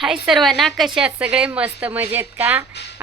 हाय सर्वांना कसे आहात सगळे? मस्त मजेत का?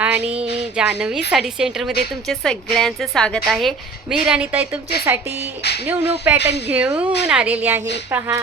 आणि जान्हवी साडी सेंटरमध्ये तुमचे सगळ्यांचं स्वागत आहे. मी राणीताई तुमच्यासाठी न्यू न्यू पॅटर्न घेऊन आलेली आहे. पहा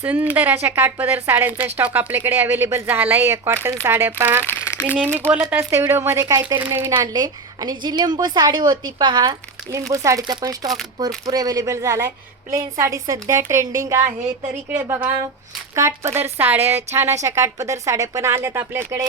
सुंदर अशा काठपदर साड्यांचा स्टॉक आपल्याकडे अवेलेबल झाला आहे कॉटन साड्या पहा. मी नेहमी बोलत असते व्हिडिओमध्ये काहीतरी नवीन आणले. आणि जी लिंबू साडी होती पहा लिंबू साडीचा पण स्टॉक भरपूर अवेलेबल झाला आहे प्लेन साडी सध्या ट्रेंडिंग आहे. तर इकडे बघा काठपदर साड्या छान अशा काठपदर साड्या पण आल्यात आपल्याकडे.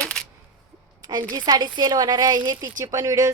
आणि जी साडी सेल होणार आहे हे तिची पण व्हिडिओ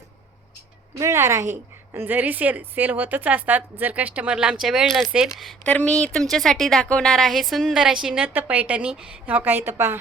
मिळणार आहे. आणि जरी सेल सेल होतच असतात जर कस्टमरला आमच्या वेळ नसेल तर मी तुमच्यासाठी दाखवणार आहे सुंदर अशी नथ पैठणी. हो काही तर पहा.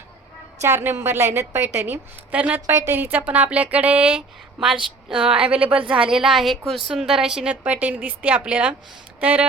चार नंबरला आहे नथ पैठणी. तर नथ पैठणीचा पण आपल्याकडे माल अवेलेबल झालेला आहे. खूप सुंदर अशी नथ पैठणी दिसते आपल्याला. तर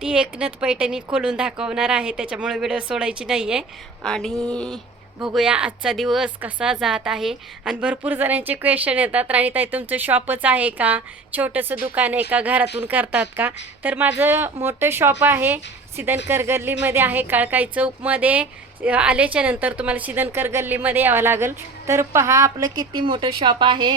ती एक नथ पैठणी खोलून दाखवणार आहे. त्याच्यामुळे व्हिडिओ सोडायची नाही आहे आणि बघूया आजचा दिवस कसा जात आहे. आणि भरपूर जणांचे क्वेश्चन येतात. राणीताई तुमचं शॉपच आहे का? छोटंसं दुकान आहे का? घरातून करतात का? तर माझं मोठं शॉप आहे सिद्धनकर गल्लीमध्ये आहे. काळकाई चौकमध्ये आल्याच्यानंतर तुम्हाला सिद्धनकर गल्लीमध्ये यावं लागेल. तर पहा आपलं किती मोठं शॉप आहे.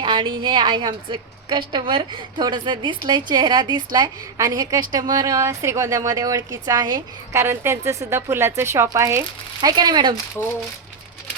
आणि हे आहे आमचं कस्टमर थोडंसं दिसलंय चेहरा दिसलाय. आणि हे कस्टमर श्रीगोंद्यामध्ये ओळखीचं आहे. कारण त्यांचं सुद्धा फुलाचं शॉप आहे. आहे का नाही मॅडम? हो.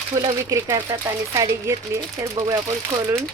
फुलं विक्री करतात आणि साडी घेतली तर बघूया आपण खोलून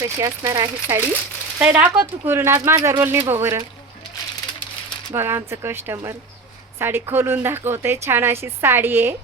कशी असणार आहे साडी. तर दाखव तू खोलून. आज माझा रोल नाही बरं. बघा आमचं कस्टमर. साडी खोलून दाखवते छान अशी साडी आहे.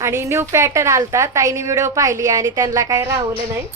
आणि न्यू पॅटर्न आलता. ताईने व्हिडिओ पाहिली आणि त्यांना काय राहवलं नाही.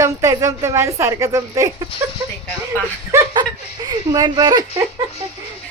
जमतंय जमतंय माझ्यासारखं जमतंय. ते का? पा- मन बरं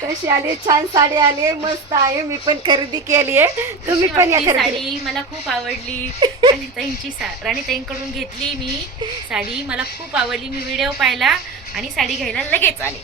कशी आली छान साडी आली मस्त आहे मी पण खरेदी केली आहे. तुम्ही पण या खरेदी साडी? मला खूप आवडली. राणीताईंची सा राणीताईंकडून घेतली मी साडी. मला खूप आवडली. मी व्हिडिओ पाहिला आणि साडी घ्यायला लगेच आले.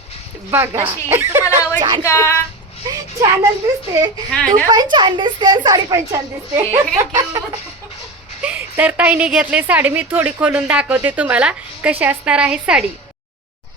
बघा. कशी? तुम्हाला आवडली का? छानच दिसते. हा तू ना? पण छान दिसते आणि साडी पण छान दिसते. थँक्यू तर ताईने घेतली साडी. मी थोडी खोलून दाखवते तुम्हाला कशी असणार आहे साडी.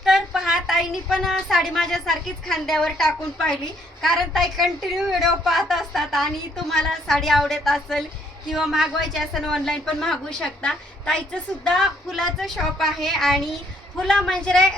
तर पहा ताईनी पण साडी माझ्यासारखीच खांद्यावर टाकून पाहिली. कारण ताई कंटिन्यू व्हिडिओ पाहत असतात आणि तुम्हाला साडी आवडत असेल किंवा मागवायची असेल ऑनलाईन पण मागवू शकता. ताईचं सुद्धा फुलाचं शॉप आहे आणि फुलं म्हणजे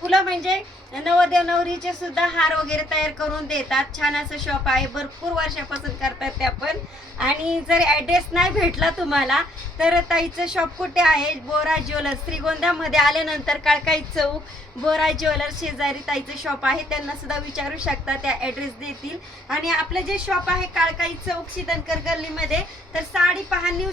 फुलं म्हणजे नवरदेव नवरीचे सुद्धा हार वगैरे तयार करून देतात. छान असं शॉप आहे. भरपूर वर्षापासून करतात ते पण आणि जर ॲड्रेस नाही भेटला तुम्हाला तर ताईचं शॉप कुठे आहे? बोरा ज्वेलर्स. श्रीगोंद्यामध्ये आल्यानंतर काळकाई चौक बोरा ज्वेलर्स शेजारी ताईचं शॉप आहे. त्यांना सुद्धा विचारू शकता त्या ॲड्रेस देतील. आणि आपलं जे शॉप आहे काळकाई चौक शिदनकर गल्लीमध्ये तर साडी पहा न्यू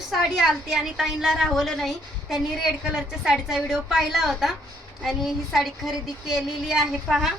साडी आलती आणि ताईंना राहवलं नाही. त्यांनी रेड कलरच्या साडीचा व्हिडिओ पाहिला होता. आणि ही साडी खरेदी केलेली आहे पहा.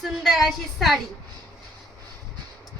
सुंदर अशी साडी.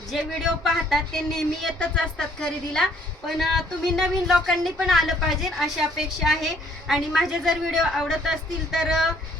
जे व्हिडिओ पाहतात ते नेहमी येतच असतात खरेदीला. पण तुम्ही नवीन लोकांनी पण आलं पाहिजे अशी अपेक्षा आहे. आणि माझे जर व्हिडिओ आवडत असतील तर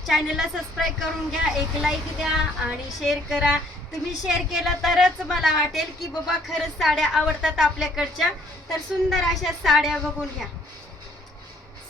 चॅनलला सबस्क्राईब करून घ्या एक लाईक द्या आणि शेअर करा. तुम्ही शेअर केलं तरच मला वाटेल की बाबा खरंच साड्या आवडतात आपल्याकडच्या. तर सुंदर अशा साड्या बघून घ्या.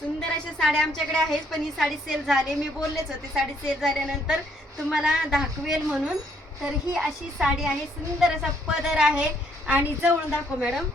सुंदर अशा साड्या आमच्याकडे आहेत पण ही साडी सेल झाली. मी बोललेच होते साडी सेल झाल्यानंतर तुम्हाला दाखवेल म्हणून. तर ही अशी साडी आहे सुंदर असा पदर आहे. आणि जवळून दाखव मॅडम.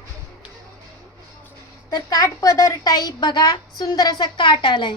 तर काठ पदर टाईप बघा सुंदर असा काठ आलाय.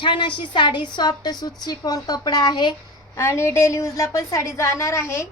छान अशी साडी सॉफ्ट सूत शिफॉन कपडा आहे. आणि डेली यूजला पण साडी जाणार आहे.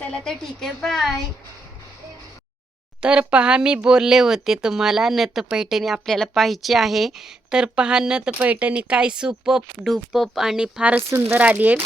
चला तर ठीक आहे बाय तर पहा मी बोलले होते तुम्हाला नत पैठणी आपल्याला पाहिजे आहे. तर पहा नत पैठणी काय सुपप ढुपप आणि फारच सुंदर आली आहे.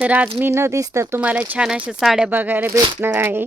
तर आज मी न दिसतं तुम्हाला छान अशा साड्या बघायला भेटणार आहे.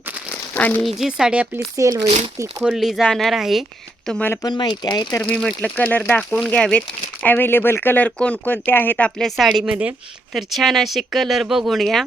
आणि जी साडी आपली सेल होईल ती खोलली जाणार आहे. तुम्हाला पण माहिती आहे तर मी म्हटलं कलर दाखवून घ्यावेत. ॲवेलेबल कलर कोणकोणते आहेत आपल्या साडीमध्ये? तर छान असे कलर बघून घ्या.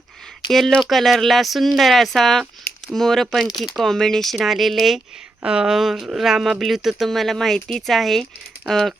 येल्लो कलरला सुंदर असा मोरपंखी कॉम्बिनेशन आलेले. रामा ब्ल्यू तर तुम्हाला माहितीच आहे.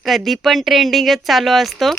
कधी पण ट्रेंडिंगच चालू असतो.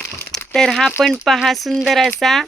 तर हा पण पहा सुंदर असा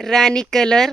राणी कलर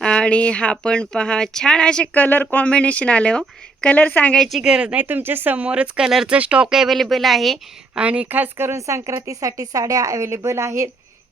आणि हा पण पहा छान असे कलर कॉम्बिनेशन आले हो. कलर सांगायची गरज नाही. तुमच्या समोरच कलरचं स्टॉक अवेलेबल आहे. आणि खास करून संक्रांतीसाठी साड्या अवेलेबल आहेत.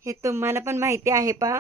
हे तुम्हाला पण माहिती आहे पहा.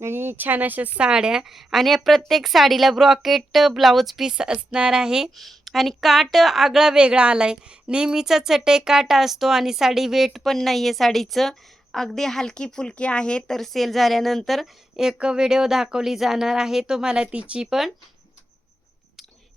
आणि छान अशा साड्या. आणि या प्रत्येक साडीला ब्रॉकेट ब्लाऊज पीस असणार आहे. आणि काट आगळा वेगळा आला आहे नेहमीचा चटई काट असतो आणि साडी वेट पण नाही आहे साडीचं. अगदी हलकी फुलकी आहे तर सेल झाल्यानंतर एक व्हिडिओ दाखवली जाणार आहे तुम्हाला तिची पण.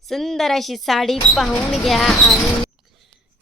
सुंदर अशी साडी पाहून घ्या आणि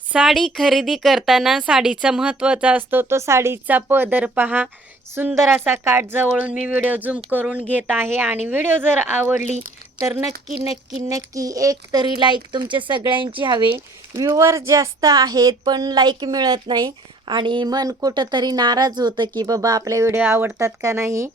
साडी खरेदी करताना साडीचा महत्त्वाचा असतो. तो साडीचा पदर पहा. सुंदर असा काठ जवळून मी व्हिडिओ झूम करून घेत आहे आणि व्हिडिओ जर आवडली तर नक्की नक्की नक्की एक तरी लाईक तुमच्या सगळ्यांची हवे. व्ह्यूवर जास्त आहेत पण लाईक मिळत नाही. आणि मन कुठंतरी नाराज होतं की बाबा आपले व्हिडिओ आवडतात का नाही.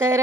तर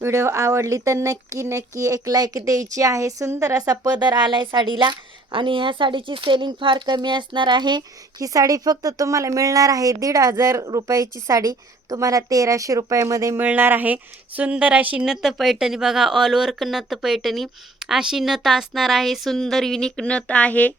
व्हिडिओ आवडली तर नक्की नक्की एक लाईक द्यायची आहे. सुंदर असा पदर आला आहे साडीला आणि ह्या साडीची सेलिंग फार कमी असणार आहे. ही साडी फक्त तुम्हाला मिळणार आहे दीड हजार रुपयाची साडी. तुम्हाला तेराशे रुपयामध्ये मिळणार आहे. सुंदर अशी नथ पैठणी बघा ऑल वर्क नथ पैठणी. अशी नथ असणार आहे सुंदर युनिक नथ आहे.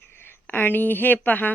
आणि हे पहा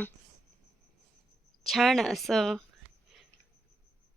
छान असं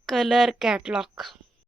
कलर कॅटलॉग